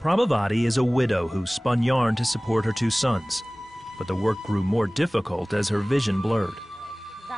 Prabhavati is a widow who spun yarn to support her two sons, but the work grew more difficult as her vision blurred.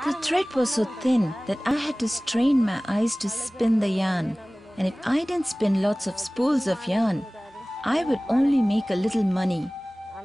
The thread was so thin that I had to strain my eyes to spin the yarn, and if I didn't spin lots of spools of yarn, I would only make a little money.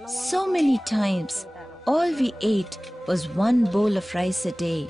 So many times, all we ate was one bowl of rice a day.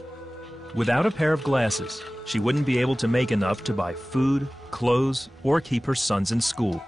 Without a pair of glasses, she wouldn't be able to make enough to buy food, clothes, or keep her sons in school.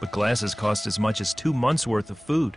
But glasses cost as much as two months' worth of food.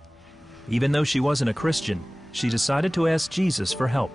Even though she wasn't a Christian, she decided to ask Jesus for help.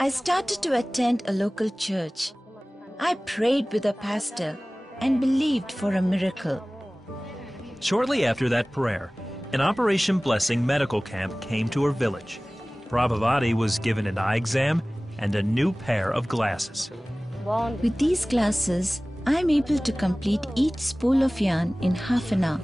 I started to attend a local church. I prayed with a pastor and believed for a miracle. Shortly after that prayer, an Operation Blessing medical camp came to her village. Prabhavati was given an eye exam and a new pair of glasses. With these glasses, I'm able to complete each spool of yarn in half an hour.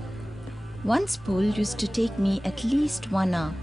One spool used to take me at least one hour.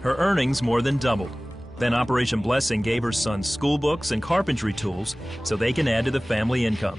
Her earnings more than doubled. Then Operation Blessing gave her sons school books and carpentry tools so they can add to the family income.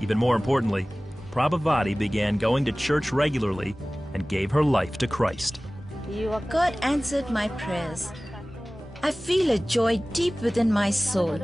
Even more importantly, Prabhavati began going to church regularly and gave her life to Christ. God answered my prayers. I feel a joy deep within my soul.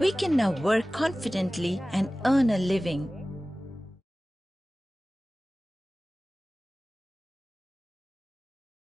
We can now work confidently and earn a living.